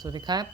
สวัสดีครับ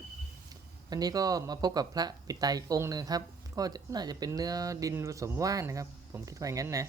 วันนี้ก็มาพบกับพระปิตาอีกองค์หนึ่งครับ ก็น่าจะเป็นเนื้อดินผสมว่านนะครับ ผมคิดว่าอย่างนั้นนะ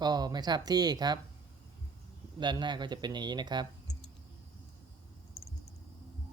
ก็ไม่ทราบที่ครับ ด้านหน้าก็จะเป็นอย่างนี้นะครับ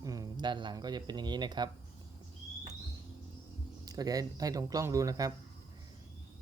อืมด้านหลังก็จะเป็นอย่างนี้นะครับ ก็เดี๋ยวให้ให้ลงกล้องดูนะครับ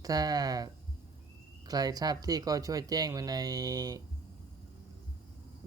ถ้าใครทราบที่ก็ช่วยแจ้งมาใน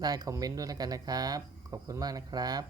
ได้คอมเมนต์ด้วยแล้วกันนะครับ ขอบคุณมากนะครับ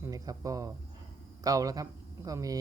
นี่นะครับก็เก่าแล้วครับ ก็มี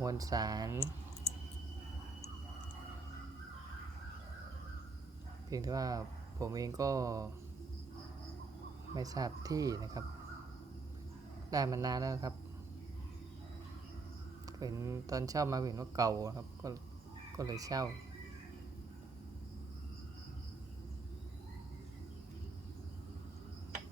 มวลสารเพียงแต่ว่าผมเองก็ไม่ทราบที่นะครับ ได้มานานแล้วครับ เห็นตอนเช่ามาเห็นว่าเก่าครับ ก็ก็เลยเช่า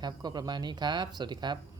ครับก็ประมาณนี้ครับ สวัสดีครับ